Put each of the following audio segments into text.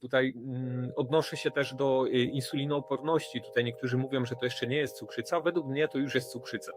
Tutaj mm, odnoszę się też do y, insulinooporności. Tutaj niektórzy mówią, że to jeszcze nie jest cukrzyca. Według mnie to już jest cukrzyca.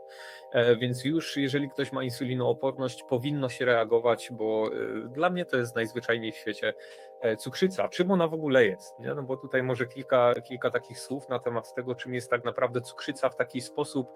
E, Więc już jeżeli ktoś ma insulinooporność, powinno się reagować, bo y, dla mnie to jest najzwyczajniej w świecie e, cukrzyca. Czym ona w ogóle jest? Nie? No bo tutaj może kilka, kilka takich słów na temat tego, czym jest tak naprawdę cukrzyca w taki sposób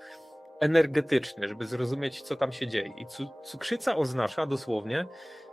energetyczny, żeby zrozumieć, co tam się dzieje. I cu- cukrzyca oznacza dosłownie,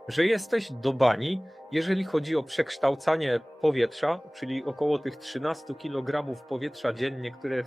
że jesteś do bani, jeżeli chodzi o przekształcanie powietrza, czyli około tych 13 kg powietrza dziennie, które, yy,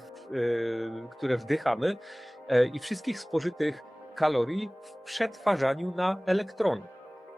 które wdychamy, e, i wszystkich spożytych kalorii w przetwarzaniu na elektrony.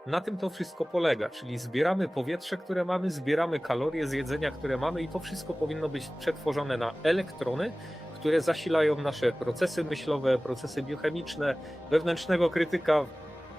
Na tym to wszystko polega, czyli zbieramy powietrze, które mamy, zbieramy kalorie z jedzenia, które mamy, i to wszystko powinno być przetworzone na elektrony, które zasilają nasze procesy myślowe, procesy biochemiczne, wewnętrznego krytyka,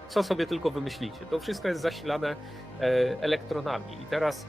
co sobie tylko wymyślicie. To wszystko jest zasilane e, elektronami. I teraz,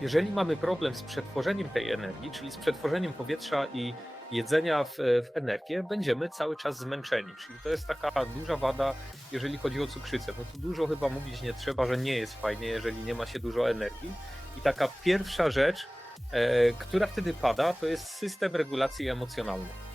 jeżeli mamy problem z przetworzeniem tej energii, czyli z przetworzeniem powietrza i jedzenia w, w energię, będziemy cały czas zmęczeni. Czyli to jest taka duża wada, jeżeli chodzi o cukrzycę. No tu dużo chyba mówić nie trzeba, że nie jest fajnie, jeżeli nie ma się dużo energii. I taka pierwsza rzecz, e, która wtedy pada, to jest system regulacji emocjonalnej.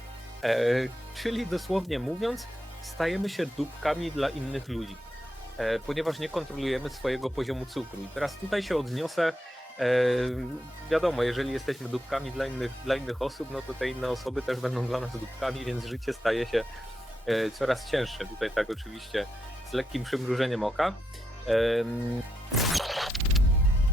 E, czyli dosłownie mówiąc, stajemy się dupkami dla innych ludzi, e, ponieważ nie kontrolujemy swojego poziomu cukru. I teraz tutaj się odniosę. E, wiadomo, jeżeli jesteśmy dupkami dla innych, dla innych osób, no to te inne osoby też będą dla nas dupkami, więc życie staje się e, coraz cięższe. Tutaj tak oczywiście z lekkim przymrużeniem oka.